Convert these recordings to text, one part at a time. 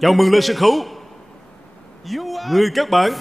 Chào mừng lên sân khấu. Người các bạn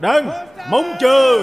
đang mong chờ.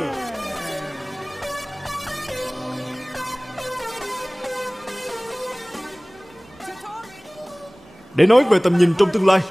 Để nói về tầm nhìn trong tương lai,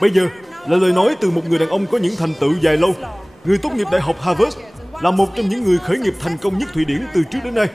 Bây giờ là lời nói từ một người đàn ông có những thành tựu dài lâu. Người tốt nghiệp Đại học Harvard Là một trong những người khởi nghiệp thành công nhất Thụy Điển từ trước đến nay.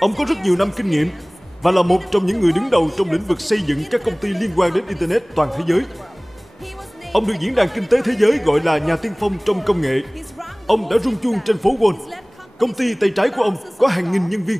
Ông có rất nhiều năm kinh nghiệm Và là một trong những người đứng đầu trong lĩnh vực xây dựng các công ty liên quan đến Internet toàn thế giới. Ông được Diễn đàn Kinh tế Thế giới gọi là nhà tiên phong trong công nghệ. Ông đã rung chuông trên phố Wall. Công ty tay trái của ông có hàng nghìn nhân viên.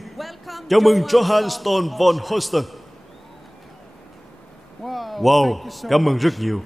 Chào mừng Johann Stone von Holsten Wow, cảm ơn rất nhiều.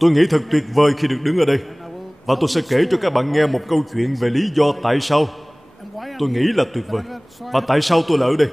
Tôi nghĩ thật tuyệt vời khi được đứng ở đây. Và tôi sẽ kể cho các bạn nghe một câu chuyện về lý do tại sao. Tôi nghĩ là tuyệt vời. Và tại sao tôi lại ở đây?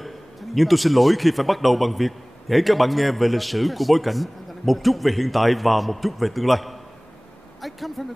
Nhưng tôi xin lỗi khi phải bắt đầu bằng việc Kể các bạn nghe về lịch sử của bối cảnh. Một chút về hiện tại và một chút về tương lai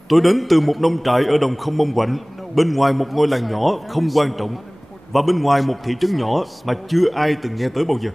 Tôi đến từ một nông trại ở đồng không mông quạnh Bên ngoài một ngôi làng nhỏ không quan trọng Và bên ngoài một thị trấn nhỏ mà chưa ai từng nghe tới bao giờ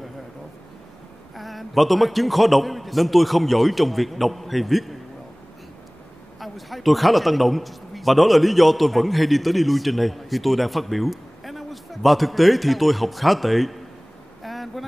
và tôi mắc chứng khó đọc nên tôi không giỏi trong việc đọc hay viết. Tôi khá là tăng động và đó là lý do tôi vẫn hay đi tới đi lui trên này khi tôi đang phát biểu. Và thực tế thì tôi học khá tệ.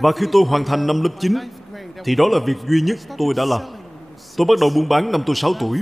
Và khi tôi hoàn thành năm lớp 9 thì đó là việc duy nhất tôi đã làm. Tôi bắt đầu buôn bán năm tôi 6 tuổi.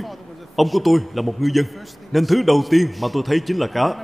Ông của tôi là một ngư dân nên thứ đầu tiên mà tôi thấy chính là cá.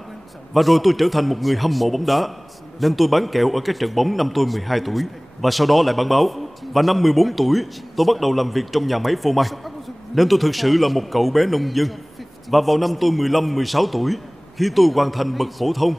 Và rồi tôi trở thành một người hâm mộ bóng đá nên tôi bán kẹo ở các trận bóng năm tôi 12 tuổi và sau đó lại bán báo. Và năm 14 tuổi, tôi bắt đầu làm việc trong nhà máy phô mai. Nên tôi thực sự là một cậu bé nông dân. Và vào năm tôi 15-16 tuổi, khi tôi hoàn thành bậc phổ thông,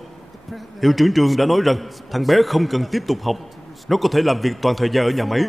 hiệu trưởng trường đã nói rằng thằng bé không cần tiếp tục học. Nó có thể làm việc toàn thời gian ở nhà máy.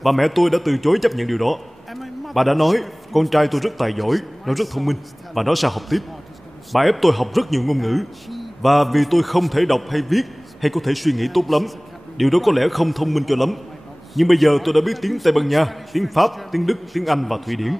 Và mẹ tôi đã từ chối chấp nhận điều đó. Bà đã nói, con trai tôi rất tài giỏi, nó rất thông minh, và nó sẽ học tiếp. Bà ép tôi học rất nhiều ngôn ngữ. Và vì tôi không thể đọc hay viết, hay có thể suy nghĩ tốt lắm, Điều đó có lẽ không thông minh cho lắm. Nhưng bây giờ tôi đã biết tiếng Tây Ban Nha, tiếng Pháp, tiếng Đức, tiếng Anh và Thụy Điển.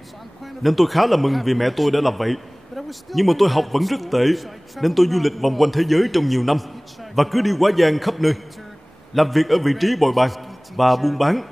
Nên tôi khá là mừng vì mẹ tôi đã làm vậy. Nhưng mà tôi học vẫn rất tệ, nên tôi du lịch vòng quanh thế giới trong nhiều năm và cứ đi quá gian khắp nơi. Làm việc ở vị trí bồi bàn và buôn bán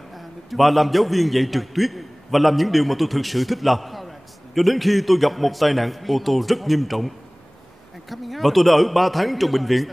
và làm giáo viên dạy trượt tuyết và làm những điều mà tôi thực sự thích làm. Cho đến khi tôi gặp một tai nạn ô tô rất nghiêm trọng. Và tôi đã ở 3 tháng trong bệnh viện.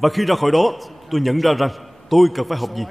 Và khi ra khỏi đó, tôi nhận ra rằng tôi cần phải học gì,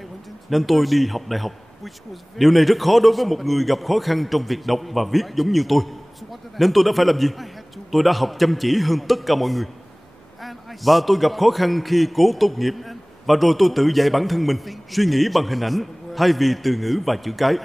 nên tôi đi học đại học. Điều này rất khó đối với một người gặp khó khăn trong việc đọc và viết giống như tôi. Nên tôi đã phải làm gì? Tôi đã học chăm chỉ hơn tất cả mọi người. Và tôi gặp khó khăn khi cố tốt nghiệp và rồi tôi tự dạy bản thân mình, suy nghĩ bằng hình ảnh, thay vì từ ngữ và chữ cái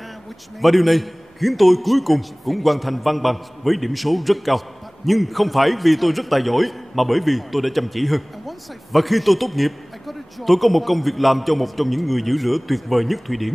và điều này khiến tôi cuối cùng cũng hoàn thành văn bằng với điểm số rất cao nhưng không phải vì tôi rất tài giỏi, mà bởi vì tôi đã chăm chỉ hơn và khi tôi tốt nghiệp, Tôi có một công việc làm cho một trong những người giữ lửa tuyệt vời nhất Thụy Điển.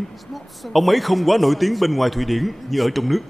Ông ấy không quá nổi tiếng bên ngoài Thụy Điển như ở trong nước.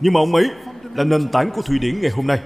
Nhưng mà ông ấy là nền tảng của Thụy Điển ngày hôm nay.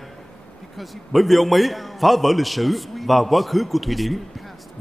Bởi vì ông ấy phá vỡ lịch sử và quá khứ của Thụy Điển.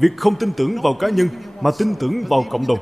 Việc không tin tưởng vào cá nhân mà tin tưởng vào cộng đồng.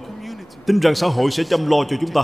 Tin rằng xã hội sẽ chăm lo cho chúng ta.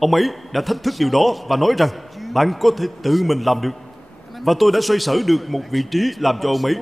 Ông ấy đã thách thức điều đó và nói rằng bạn có thể tự mình làm được. Và tôi đã xoay sở được một vị trí làm cho ông ấy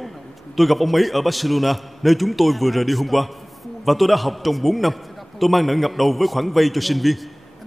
Tôi gặp ông ấy ở Barcelona, nơi chúng tôi vừa rời đi hôm qua. Và tôi đã học trong 4 năm. Tôi mang nợ ngập đầu với khoản vay cho sinh viên.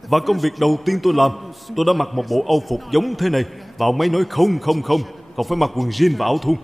Và công việc đầu tiên tôi làm, tôi đã mặc một bộ âu phục giống thế này. Và ông ấy nói không, không, không, cậu phải mặc quần jean và áo thun.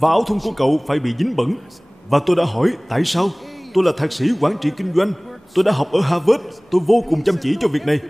Và áo thun của cậu phải bị dính bẩn. Và tôi đã hỏi, tại sao? Tôi là thạc sĩ quản trị kinh doanh. Tôi đã học ở Harvard. Tôi vô cùng chăm chỉ cho việc này.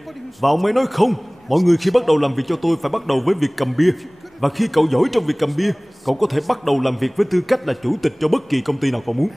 Và ông ấy nói không, mọi người khi bắt đầu làm việc cho tôi phải bắt đầu với việc cầm bia. Và khi cậu giỏi trong việc cầm bia, cậu có thể bắt đầu làm việc với tư cách là chủ tịch cho bất kỳ công ty nào cậu muốn.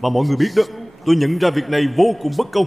Và mọi người biết đó, tôi nhận ra việc này vô cùng bất công.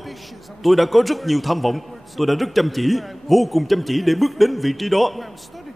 Tôi đã có rất nhiều tham vọng, tôi đã rất chăm chỉ, vô cùng chăm chỉ để bước đến vị trí đó.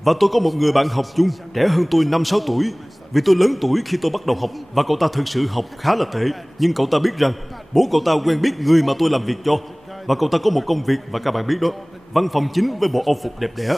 Và tôi có một người bạn học chung, trẻ hơn tôi 5-6 tuổi. Vì tôi lớn tuổi khi tôi bắt đầu học và cậu ta thực sự học khá là tệ. Nhưng cậu ta biết rằng bố cậu ta quen biết người mà tôi làm việc cho. Và cậu ta có một công việc và các bạn biết đó, văn phòng chính với bộ âu phục đẹp đẽ.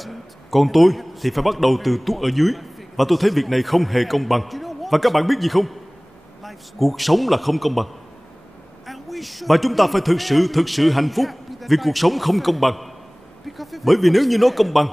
Còn tôi thì phải bắt đầu từ tuốt ở dưới và tôi thấy việc này không hề công bằng. Và các bạn biết gì không? Cuộc sống là không công bằng. Và chúng ta phải thực sự, thực sự hạnh phúc vì cuộc sống không công bằng. Bởi vì nếu như nó công bằng,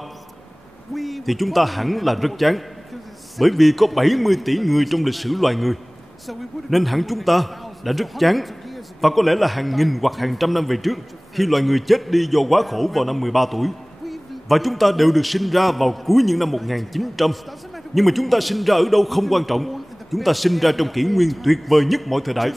thì chúng ta hẳn là rất chán. Bởi vì có 70 tỷ người trong lịch sử loài người. Nên hẳn chúng ta đã rất chán và có lẽ là hàng nghìn hoặc hàng trăm năm về trước khi loài người chết đi do quá khổ vào năm 13 tuổi. Và chúng ta đều được sinh ra vào cuối những năm 1900. Nhưng mà chúng ta sinh ra ở đâu không quan trọng. Chúng ta sinh ra trong kỷ nguyên tuyệt vời nhất mọi thời đại.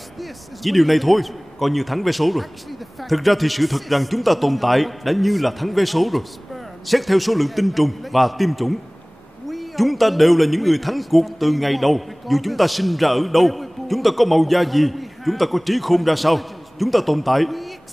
Chỉ điều này thôi, coi như thắng vé số rồi. Thực ra thì sự thật rằng chúng ta tồn tại đã như là thắng vé số rồi. Xét theo số lượng tinh trùng và tiêm chủng, chúng ta đều là những người thắng cuộc từ ngày đầu, dù chúng ta sinh ra ở đâu, chúng ta có màu da gì, chúng ta có trí khôn ra sao, chúng ta tồn tại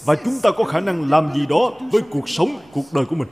và chúng ta có khả năng làm gì đó với cuộc sống, cuộc đời của mình.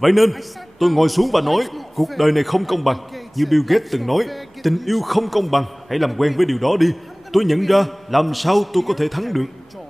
Vậy nên, tôi ngồi xuống và nói, cuộc đời này không công bằng. Như Bill Gates từng nói, tình yêu không công bằng, hãy làm quen với điều đó đi. Tôi nhận ra làm sao tôi có thể thắng được.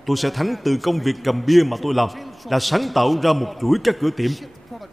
Tôi sẽ thắng từ công việc cầm bia mà tôi làm, là sáng tạo ra một chuỗi các cửa tiệm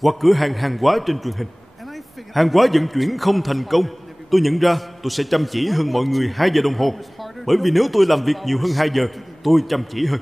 hoặc cửa hàng hàng hóa trên truyền hình. Hàng hóa vận chuyển không thành công. Tôi nhận ra tôi sẽ chăm chỉ hơn mọi người 2 giờ đồng hồ. Bởi vì nếu tôi làm việc nhiều hơn 2 giờ, tôi chăm chỉ hơn.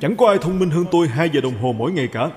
Chẳng có ai thông minh hơn tôi 2 giờ đồng hồ mỗi ngày cả.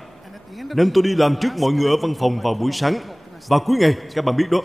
Nên tôi đi làm trước mọi người ở văn phòng vào buổi sáng. Và cuối ngày, các bạn biết đó,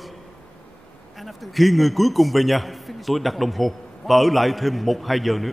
khi người cuối cùng về nhà, tôi đặt đồng hồ và ở lại thêm một hai giờ nữa.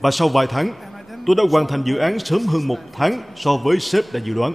Và sau vài tháng, tôi đã hoàn thành dự án sớm hơn một tháng so với sếp đã dự đoán.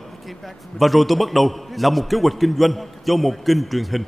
Và rồi tôi bắt đầu làm một kế hoạch kinh doanh cho một kênh truyền hình.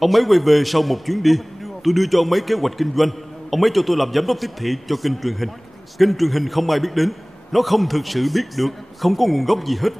Ông ấy quay về sau một chuyến đi. Tôi đưa cho ông ấy kế hoạch kinh doanh. Ông ấy cho tôi làm giám đốc tiếp thị cho kênh truyền hình. Kênh truyền hình không ai biết đến. Nó không thực sự biết được, không có nguồn gốc gì hết.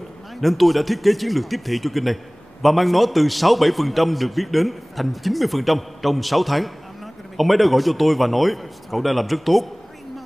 Nên tôi đã thiết kế chiến lược tiếp thị cho kênh này và mang nó từ 6-7% được biết đến thành 90% trong 6 tháng. Ông ấy đã gọi cho tôi và nói, cậu đã làm rất tốt.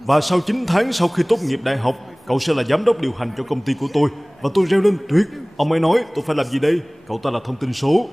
Và sau 9 tháng sau khi tốt nghiệp đại học, cậu sẽ là giám đốc điều hành cho công ty của tôi. Và tôi reo lên tuyệt. Ông ấy nói, tôi phải làm gì đây? Cậu ta là thông tin số.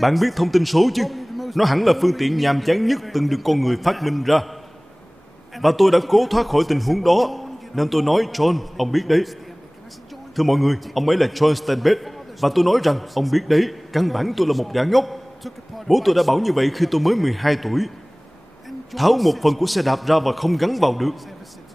Bạn biết thông tin số chứ? Nó hẳn là phương tiện nhàm chán nhất từng được con người phát minh ra. Và tôi đã cố thoát khỏi tình huống đó. Nên tôi nói, John, ông biết đấy. Thưa mọi người, ông ấy là John Steinbeck, và tôi nói rằng, ông biết đấy, căn bản tôi là một gã ngốc. Bố tôi đã bảo như vậy khi tôi mới 12 tuổi. Tháo một phần của xe đạp ra và không gắn vào được.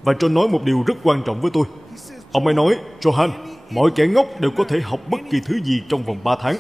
Và John nói một điều rất quan trọng với tôi. Ông ấy nói, Johan, mọi kẻ ngốc đều có thể học bất kỳ thứ gì trong vòng 3 tháng.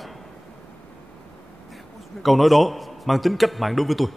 Câu nói đó mang tính cách mạng đối với tôi.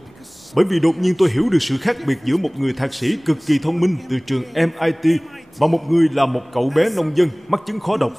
Bởi vì đột nhiên tôi hiểu được sự khác biệt giữa một người thạc sĩ cực kỳ thông minh từ trường MIT và một người là một cậu bé nông dân mắc chứng khó đọc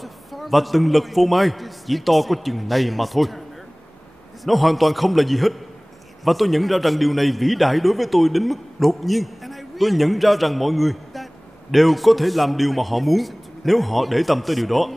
và từng lật phô mai chỉ to có chừng này mà thôi. Nó hoàn toàn không là gì hết. Và tôi nhận ra rằng điều này vĩ đại đối với tôi đến mức đột nhiên. Tôi nhận ra rằng mọi người đều có thể làm điều mà họ muốn nếu họ để tâm tới điều đó.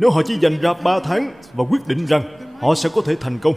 Nếu họ chỉ dành ra 3 tháng và quyết định rằng họ sẽ có thể thành công.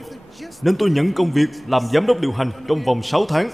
Nên tôi nhận công việc làm giám đốc điều hành trong vòng 6 tháng.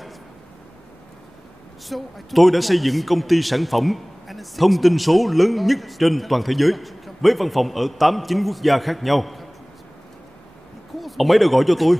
Tôi đã xây dựng công ty sản phẩm thông tin số lớn nhất trên toàn thế giới với văn phòng ở 89 quốc gia khác nhau. Ông ấy đã gọi cho tôi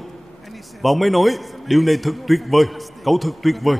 và ông ấy nói điều này thật tuyệt vời, cậu thật tuyệt vời.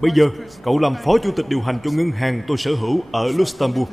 Bây giờ, cậu làm phó chủ tịch điều hành cho ngân hàng tôi sở hữu ở Luxembourg.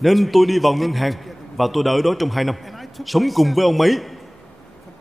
Nên tôi đi vào ngân hàng và tôi đã ở đó trong 2 năm, sống cùng với ông ấy.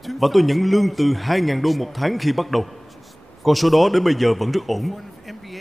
Và tôi nhận lương từ 2.000 đô một tháng khi bắt đầu. Con số đó đến bây giờ vẫn rất ổn.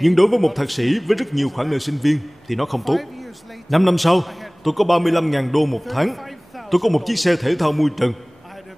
Nhưng đối với một thạc sĩ với rất nhiều khoản nợ sinh viên thì nó không tốt. Năm năm sau, tôi có 35.000 đô một tháng. Tôi có một chiếc xe thể thao mui trần.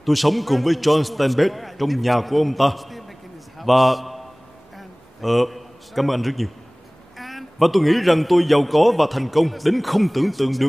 Tôi sống cùng với John Steinbeck trong nhà của ông ta. Và... Ờ, cảm ơn anh rất nhiều. Và tôi nghĩ rằng tôi giàu có và thành công đến không tưởng tượng được.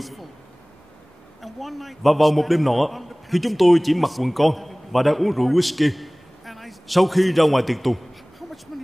Và vào một đêm nọ, khi chúng tôi chỉ mặc quần con và đang uống rượu whisky, sau khi ra ngoài tiệc tùng,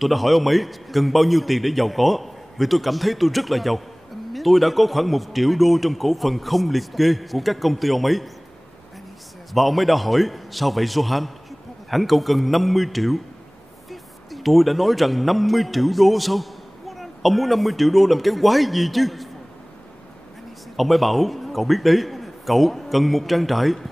tôi đã hỏi ông ấy cần bao nhiêu tiền để giàu có, vì tôi cảm thấy tôi rất là giàu. Tôi đã có khoảng một triệu đô trong cổ phần không liệt kê của các công ty ông ấy. Và ông ấy đã hỏi, sao vậy Johan? Hẳn cậu cần 50 triệu. Tôi đã nói rằng 50 triệu đô sao? Ông muốn 50 triệu đô làm cái quái gì chứ? Ông ấy bảo, cậu biết đấy, cậu cần một trang trại.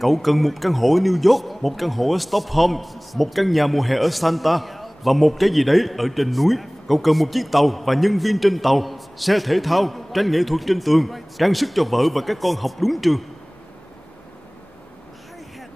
Cậu cần một căn hộ ở New York, một căn hộ ở Stockholm, một căn nhà mùa hè ở Santa và một cái gì đấy ở trên núi. Cậu cần một chiếc tàu và nhân viên trên tàu, xe thể thao, tranh nghệ thuật trên tường, trang sức cho vợ và các con học đúng trường.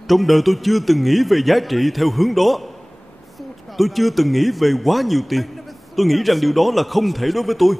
Trong đời tôi chưa từng nghĩ về giá trị theo hướng đó. Tôi chưa từng nghĩ về quá nhiều tiền. Tôi nghĩ rằng điều đó là không thể đối với tôi.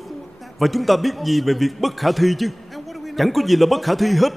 Và chúng ta biết gì về việc bất khả thi chứ? Chẳng có gì là bất khả thi hết.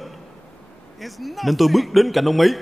Nên tôi bước đến cạnh ông ấy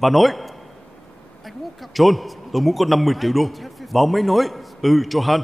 và nói John, tôi muốn có 50 triệu đô. Và ông ấy nói, ừ Johan,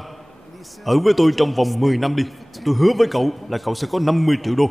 ở với tôi trong vòng 10 năm đi. Tôi hứa với cậu là cậu sẽ có 50 triệu đô.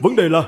Vấn đề là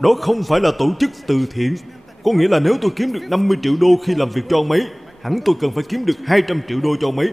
đó không phải là tổ chức từ thiện. Có nghĩa là nếu tôi kiếm được 50 triệu đô khi làm việc cho ông ấy, hẳn tôi cần phải kiếm được 200 triệu đô cho ông ấy.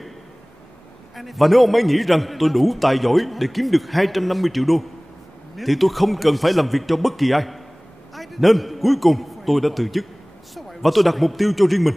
Và nếu ông ấy nghĩ rằng tôi đủ tài giỏi để kiếm được 250 triệu đô, thì tôi không cần phải làm việc cho bất kỳ ai. Nên cuối cùng tôi đã từ chức. Và tôi đặt mục tiêu cho riêng mình.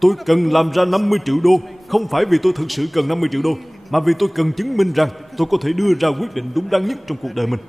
Tôi cần làm ra 50 triệu đô, không phải vì tôi thực sự cần 50 triệu đô, mà vì tôi cần chứng minh rằng tôi có thể đưa ra quyết định đúng đắn nhất trong cuộc đời mình.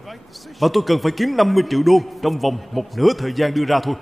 Và tôi cần phải kiếm 50 triệu đô trong vòng một nửa thời gian đưa ra thôi.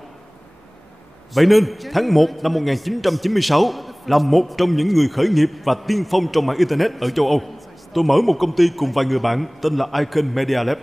Vậy nên, tháng 1 năm 1996 là một trong những người khởi nghiệp và tiên phong trong mạng Internet ở châu Âu. Tôi mở một công ty cùng vài người bạn tên là Icon Media Lab.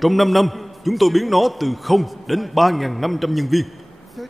Trong 5 năm, chúng tôi biến nó từ 0 đến 3.500 nhân viên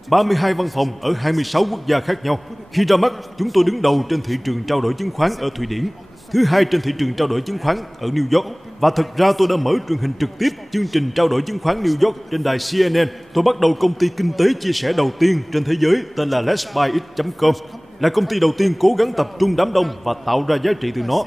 32 văn phòng ở 26 quốc gia khác nhau. Khi ra mắt, chúng tôi đứng đầu trên thị trường trao đổi chứng khoán ở Thụy Điển, thứ hai trên thị trường trao đổi chứng khoán ở New York. Và thật ra tôi đã mở truyền hình trực tiếp chương trình trao đổi chứng khoán New York trên đài CNN. Tôi bắt đầu công ty kinh tế chia sẻ đầu tiên trên thế giới tên là letsbuyit.com là công ty đầu tiên cố gắng tập trung đám đông và tạo ra giá trị từ nó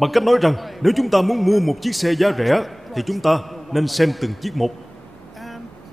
bằng cách nói rằng nếu chúng ta muốn mua một chiếc xe giá rẻ thì chúng ta nên xem từng chiếc một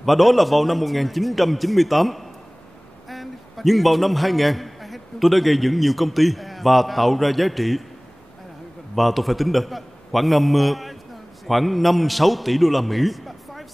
và đó là vào năm 1998. Nhưng vào năm 2000, tôi đã gây dựng nhiều công ty và tạo ra giá trị. Và tôi phải tính được khoảng năm ờ, khoảng 5-6 tỷ đô la Mỹ.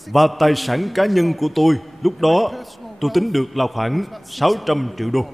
Và tài sản cá nhân của tôi lúc đó tôi tính được là khoảng 600 triệu đô.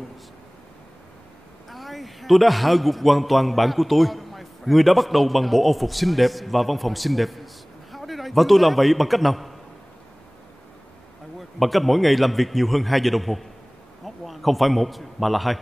Tôi đã hạ gục hoàn toàn bạn của tôi, người đã bắt đầu bằng bộ âu phục xinh đẹp và văn phòng xinh đẹp. Và tôi làm vậy bằng cách nào? bằng cách mỗi ngày làm việc nhiều hơn 2 giờ đồng hồ. Không phải một, mà là hai.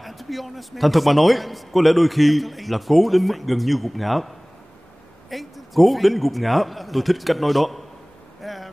Thành thật mà nói, có lẽ đôi khi là cố đến mức gần như gục ngã. Cố đến gục ngã, tôi thích cách nói đó.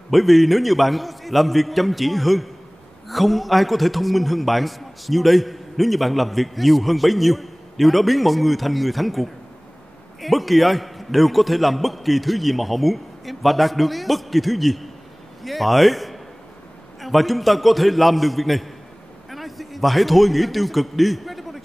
Bởi vì nếu như bạn làm việc chăm chỉ hơn, không ai có thể thông minh hơn bạn. Như đây, nếu như bạn làm việc nhiều hơn bấy nhiêu, điều đó biến mọi người thành người thắng cuộc. Bất kỳ ai đều có thể làm bất kỳ thứ gì mà họ muốn và đạt được bất kỳ thứ gì. Phải, và chúng ta có thể làm được việc này và hãy thôi nghĩ tiêu cực đi.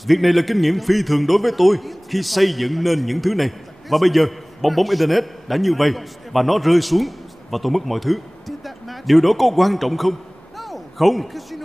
Việc này là kinh nghiệm phi thường đối với tôi khi xây dựng nên những thứ này. Và bây giờ, bong bóng internet đã như vậy và nó rơi xuống và tôi mất mọi thứ. Điều đó có quan trọng không? Không,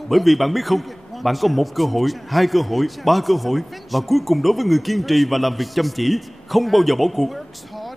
bởi vì bạn biết không, bạn có một cơ hội, hai cơ hội, ba cơ hội và cuối cùng đối với người kiên trì và làm việc chăm chỉ, không bao giờ bỏ cuộc,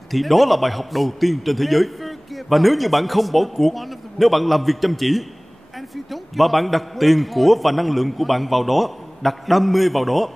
thì đó là bài học đầu tiên trên thế giới. Và nếu như bạn không bỏ cuộc, nếu bạn làm việc chăm chỉ và bạn đặt tiền của và năng lượng của bạn vào đó, đặt đam mê vào đó.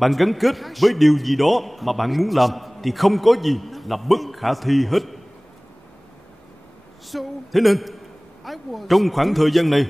Bạn gắn kết với điều gì đó mà bạn muốn làm thì không có gì là bất khả thi hết. Thế nên, trong khoảng thời gian này,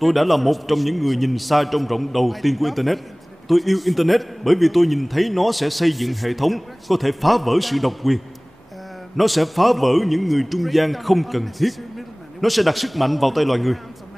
tôi đã là một trong những người nhìn xa trong rộng đầu tiên của internet. Tôi yêu internet bởi vì tôi nhìn thấy nó sẽ xây dựng hệ thống, có thể phá vỡ sự độc quyền. Nó sẽ phá vỡ những người trung gian không cần thiết. Nó sẽ đặt sức mạnh vào tay loài người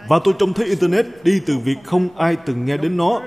và tôi trông thấy Internet đi từ việc không ai từng nghe đến nó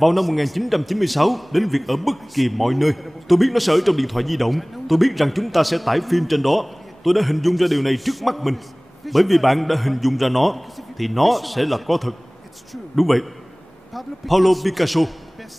vào năm 1996 đến việc ở bất kỳ mọi nơi. Tôi biết nó sẽ ở trong điện thoại di động. Tôi biết rằng chúng ta sẽ tải phim trên đó. Tôi đã hình dung ra điều này trước mắt mình. Bởi vì bạn đã hình dung ra nó, thì nó sẽ là có thật. Đúng vậy. Paulo Picasso,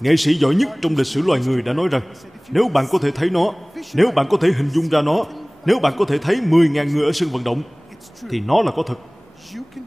nghệ sĩ giỏi nhất trong lịch sử loài người đã nói rằng nếu bạn có thể thấy nó, nếu bạn có thể hình dung ra nó, nếu bạn có thể thấy 10.000 người ở sân vận động, thì nó là có thật.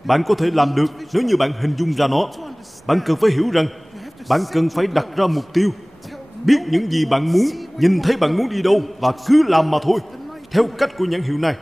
Bạn có thể làm được nếu như bạn hình dung ra nó. Bạn cần phải hiểu rằng bạn cần phải đặt ra mục tiêu. Biết những gì bạn muốn, nhìn thấy bạn muốn đi đâu và cứ làm mà thôi. Theo cách của nhãn hiệu này.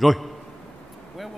Rồi.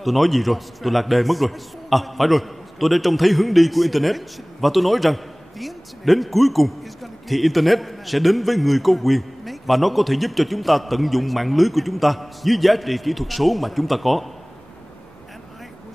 Tôi nói gì rồi? Tôi lạc đề mất rồi. À, phải rồi. Tôi đã trông thấy hướng đi của Internet. Và tôi nói rằng đến cuối cùng thì Internet sẽ đến với người có quyền và nó có thể giúp cho chúng ta tận dụng mạng lưới của chúng ta dưới giá trị kỹ thuật số mà chúng ta có.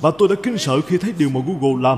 Và tôi đã kinh sợ khi thấy điều mà Google làm.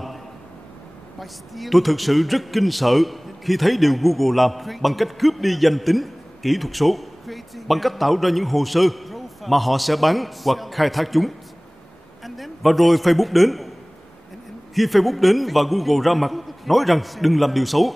Tôi thực sự rất kinh sợ khi thấy điều Google làm bằng cách cướp đi danh tính, kỹ thuật số, bằng cách tạo ra những hồ sơ mà họ sẽ bán hoặc khai thác chúng. Và rồi Facebook đến. Khi Facebook đến và Google ra mặt nói rằng đừng làm điều xấu,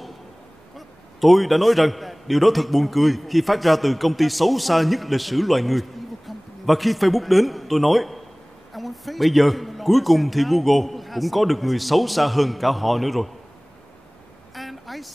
tôi đã nói rằng điều đó thật buồn cười khi phát ra từ công ty xấu xa nhất lịch sử loài người. Và khi Facebook đến, tôi nói Bây giờ, cuối cùng thì Google cũng có được người xấu xa hơn cả họ nữa rồi.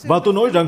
Và tôi nói rằng,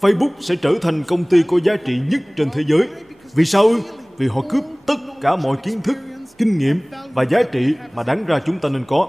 Facebook sẽ trở thành công ty có giá trị nhất trên thế giới. Vì sao ư? Vì họ cướp tất cả mọi kiến thức, kinh nghiệm và giá trị mà đáng ra chúng ta nên có.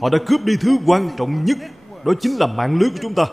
Họ đã cướp đi thứ quan trọng nhất, đó chính là mạng lưới của chúng ta.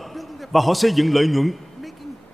Và họ xây dựng lợi nhuận.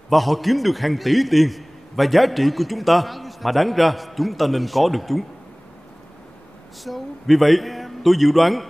Và họ kiếm được hàng tỷ tiền và giá trị của chúng ta mà đáng ra chúng ta nên có được chúng. Vì vậy, tôi dự đoán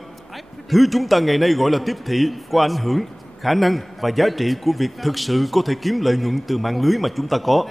thứ chúng ta ngày nay gọi là tiếp thị có ảnh hưởng, khả năng và giá trị của việc thực sự có thể kiếm lợi nhuận từ mạng lưới mà chúng ta có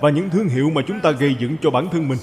và những thương hiệu mà chúng ta gây dựng cho bản thân mình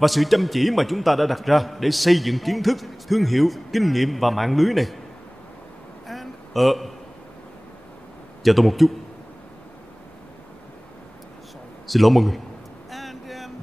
và sự chăm chỉ mà chúng ta đã đặt ra để xây dựng kiến thức, thương hiệu, kinh nghiệm và mạng lưới này. Ờ, chờ tôi một chút. Xin lỗi mọi người.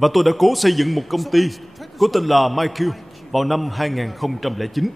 Và tôi đã cố xây dựng một công ty có tên là MyQ vào năm 2009,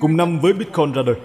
cùng năm với Bitcoin ra đời.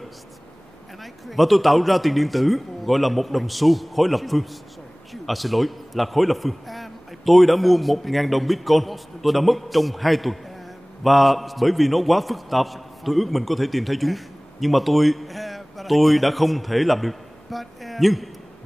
Và tôi tạo ra tiền điện tử gọi là một đồng xu khối lập phương. À xin lỗi, là khối lập phương. Tôi đã mua 1.000 đồng Bitcoin, tôi đã mất trong 2 tuần. Và bởi vì nó quá phức tạp, tôi ước mình có thể tìm thấy chúng. Nhưng mà tôi, tôi đã không thể làm được. Nhưng,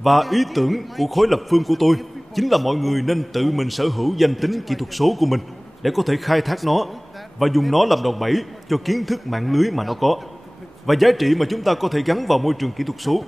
và ý tưởng của khối lập phương của tôi chính là mọi người nên tự mình sở hữu danh tính kỹ thuật số của mình để có thể khai thác nó và dùng nó làm đòn bẩy cho kiến thức mạng lưới mà nó có và giá trị mà chúng ta có thể gắn vào môi trường kỹ thuật số.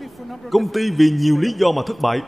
Công ty vì nhiều lý do mà thất bại.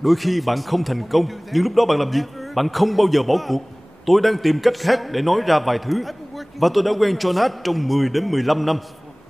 Đôi khi bạn không thành công, nhưng lúc đó bạn làm gì? Bạn không bao giờ bỏ cuộc. Tôi đang tìm cách khác để nói ra vài thứ. Và tôi đã quen Jonas trong 10 đến 15 năm.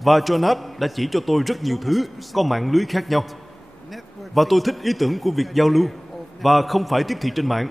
Và Jonas đã chỉ cho tôi rất nhiều thứ có mạng lưới khác nhau. Và tôi thích ý tưởng của việc giao lưu và không phải tiếp thị trên mạng.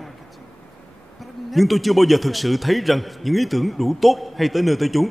Nhưng tôi chưa bao giờ thực sự thấy rằng những ý tưởng đủ tốt hay tới nơi tới chốn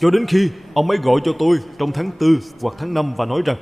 Cho đến khi ông ấy gọi cho tôi trong tháng 4 hoặc tháng 5 và nói rằng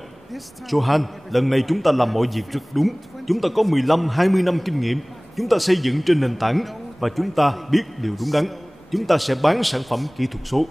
Johan, lần này chúng ta làm mọi việc rất đúng. Chúng ta có 15-20 năm kinh nghiệm. Chúng ta xây dựng trên nền tảng và chúng ta biết điều đúng đắn. Chúng ta sẽ bán sản phẩm kỹ thuật số.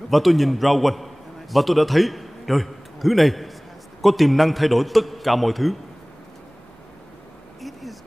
Và tôi nhìn ra quanh và tôi đã thấy, trời, thứ này có tiềm năng thay đổi tất cả mọi thứ.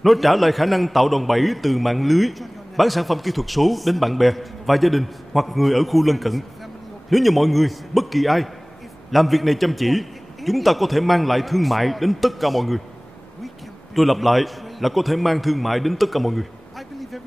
Nó trả lại khả năng tạo đòn bẩy từ mạng lưới, bán sản phẩm kỹ thuật số đến bạn bè và gia đình hoặc người ở khu lân cận. Nếu như mọi người, bất kỳ ai, làm việc này chăm chỉ, chúng ta có thể mang lại thương mại đến tất cả mọi người. Tôi lặp lại là có thể mang thương mại đến tất cả mọi người.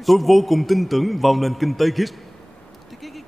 Tôi vô cùng tin tưởng vào nền kinh tế GIS.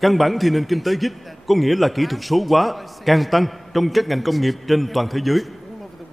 Căn bản thì nền kinh tế GIS có nghĩa là kỹ thuật số hóa càng tăng trong các ngành công nghiệp trên toàn thế giới.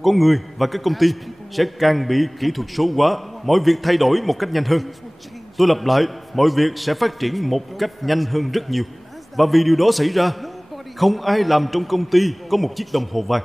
có người và các công ty sẽ càng bị kỹ thuật số hóa, mọi việc thay đổi một cách nhanh hơn. Tôi lặp lại, mọi việc sẽ phát triển một cách nhanh hơn rất nhiều. Và vì điều đó xảy ra, không ai làm trong công ty có một chiếc đồng hồ vàng.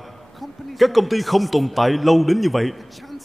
Các công ty không tồn tại lâu đến như vậy.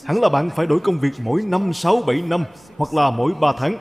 Hẳn là bạn phải đổi công việc mỗi năm, 6, 7 năm hoặc là mỗi ba tháng.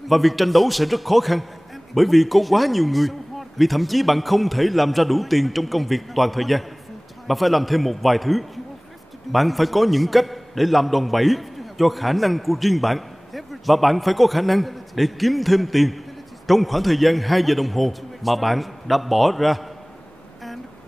Và việc tranh đấu sẽ rất khó khăn bởi vì có quá nhiều người. Vì thậm chí bạn không thể làm ra đủ tiền trong công việc toàn thời gian. Bạn phải làm thêm một vài thứ bạn phải có những cách để làm đòn bẩy cho khả năng của riêng bạn và bạn phải có khả năng để kiếm thêm tiền trong khoảng thời gian 2 giờ đồng hồ mà bạn đã bỏ ra.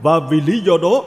Và vì lý do đó,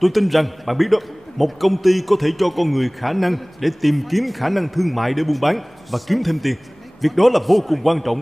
tôi tin rằng bạn biết đó, một công ty có thể cho con người khả năng để tìm kiếm khả năng thương mại để buôn bán và kiếm thêm tiền. Việc đó là vô cùng quan trọng,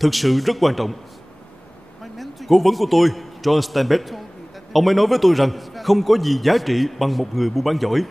thực sự rất quan trọng. Cố vấn của tôi, John Steinbeck, Ông ấy nói với tôi rằng không có gì giá trị bằng một người buôn bán giỏi.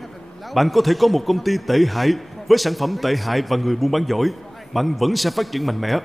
Bạn có thể có một công ty tệ hại với sản phẩm tệ hại và người buôn bán giỏi. Bạn vẫn sẽ phát triển mạnh mẽ.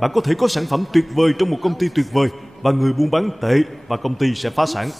Bạn có thể có sản phẩm tuyệt vời trong một công ty tuyệt vời và người buôn bán tệ và công ty sẽ phá sản.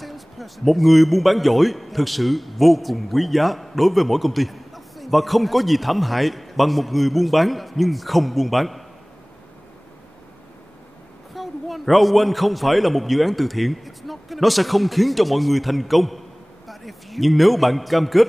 Một người buôn bán giỏi thực sự vô cùng quý giá đối với mỗi công ty. Và không có gì thảm hại bằng một người buôn bán nhưng không buôn bán. Rowan không phải là một dự án từ thiện. Nó sẽ không khiến cho mọi người thành công. Nhưng nếu bạn cam kết,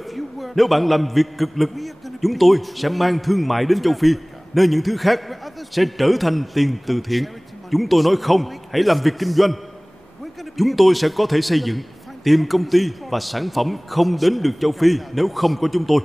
nếu bạn làm việc cực lực, chúng tôi sẽ mang thương mại đến châu Phi, nơi những thứ khác sẽ trở thành tiền từ thiện. Chúng tôi nói không, hãy làm việc kinh doanh. Chúng tôi sẽ có thể xây dựng, tìm công ty và sản phẩm không đến được châu Phi nếu không có chúng tôi.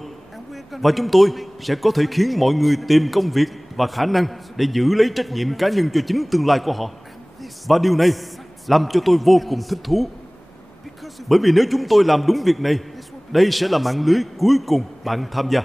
Và chúng tôi sẽ có thể khiến mọi người tìm công việc và khả năng để giữ lấy trách nhiệm cá nhân cho chính tương lai của họ. Và điều này làm cho tôi vô cùng thích thú. Bởi vì nếu chúng tôi làm đúng việc này, đây sẽ là mạng lưới cuối cùng bạn tham gia.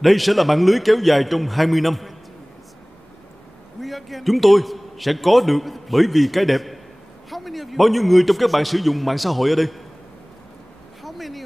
Đây sẽ là mạng lưới kéo dài trong 20 năm. chúng tôi sẽ có được bởi vì cái đẹp bao nhiêu người trong các bạn sử dụng mạng xã hội ở đây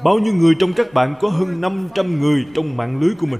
bao nhiêu người trong các bạn có hơn 500 người trong mạng lưới của mình?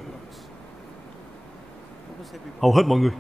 Hầu hết mọi người.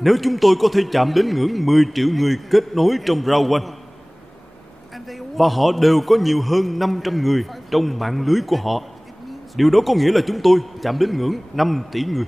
Nếu chúng tôi có thể chạm đến ngưỡng 10 triệu người kết nối trong rau quanh và họ đều có nhiều hơn 500 người trong mạng lưới của họ, điều đó có nghĩa là chúng tôi chạm đến ngưỡng 5 tỷ người.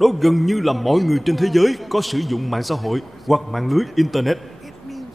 Đó gần như là mọi người trên thế giới có sử dụng mạng xã hội hoặc mạng lưới Internet.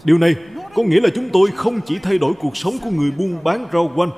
Điều này có nghĩa là chúng tôi không chỉ thay đổi cuộc sống của người buôn bán rau quanh,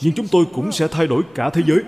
nhưng chúng tôi cũng sẽ thay đổi cả thế giới.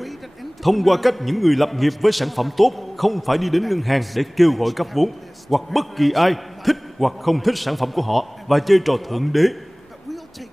Thông qua cách những người lập nghiệp với sản phẩm tốt không phải đi đến ngân hàng để kêu gọi cấp vốn hoặc bất kỳ ai thích hoặc không thích sản phẩm của họ và chơi trò thượng đế.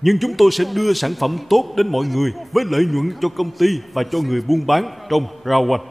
Nhưng chúng tôi sẽ đưa sản phẩm tốt đến mọi người với lợi nhuận cho công ty và cho người buôn bán trong rau quanh.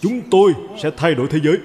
Chúng tôi sẽ thay đổi thế giới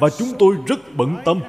và chúng tôi rất bận tâm.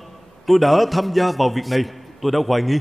Tôi đã tham gia vào việc này. Tôi đã hoài nghi.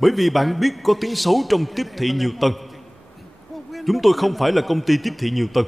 Bởi vì bạn biết có tiếng xấu trong tiếp thị nhiều tầng. Chúng tôi không phải là công ty tiếp thị nhiều tầng.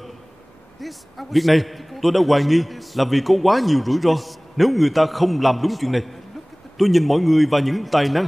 Việc này, tôi đã hoài nghi là vì có quá nhiều rủi ro nếu người ta không làm đúng chuyện này. Tôi nhìn mọi người và những tài năng,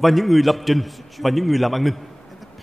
và những người lập trình, và những người làm an ninh.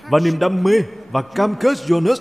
Và niềm đam mê và cam kết Jonas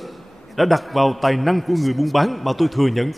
đã đặt vào tài năng của người buôn bán mà tôi thừa nhận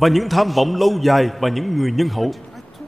và những tham vọng lâu dài và những người nhân hậu.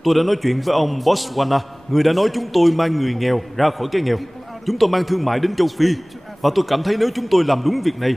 Tôi đã nói chuyện với ông Botswana, người đã nói chúng tôi mang người nghèo ra khỏi cái nghèo. Chúng tôi mang thương mại đến châu Phi. Và tôi cảm thấy nếu chúng tôi làm đúng việc này,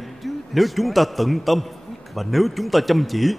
nếu chúng ta tận tâm và nếu chúng ta chăm chỉ,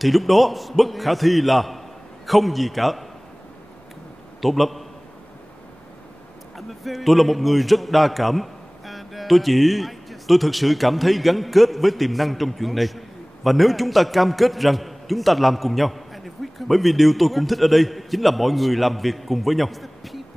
thì lúc đó bất khả thi là không gì cả. Tốt lắm. Tôi là một người rất đa cảm. Tôi chỉ, tôi thực sự cảm thấy gắn kết với tiềm năng trong chuyện này và nếu chúng ta cam kết rằng chúng ta làm cùng nhau, bởi vì điều tôi cũng thích ở đây chính là mọi người làm việc cùng với nhau.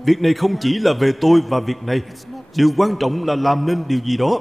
Việc này không chỉ là về tôi và việc này, điều quan trọng là làm nên điều gì đó.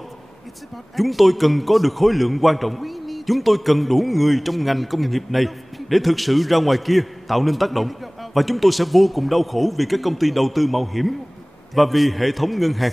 Chúng tôi cần có được khối lượng quan trọng. Chúng tôi cần đủ người trong ngành công nghiệp này để thực sự ra ngoài kia, tạo nên tác động. Và chúng tôi sẽ vô cùng đau khổ vì các công ty đầu tư mạo hiểm và vì hệ thống ngân hàng.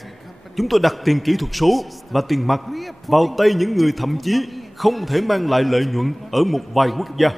Chúng tôi đặt tiền kỹ thuật số và tiền mặt vào tay những người thậm chí không thể mang lại lợi nhuận ở một vài quốc gia.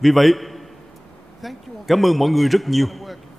Vì vậy, cảm ơn mọi người rất nhiều.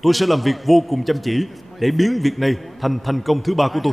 Tôi sẽ làm việc vô cùng chăm chỉ để biến việc này thành thành công thứ ba của tôi.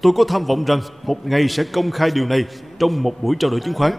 Tôi có tham vọng rằng một ngày sẽ công khai điều này trong một buổi trao đổi chứng khoán.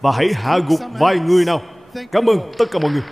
Và hãy hạ gục vài người nào. Cảm ơn tất cả mọi người.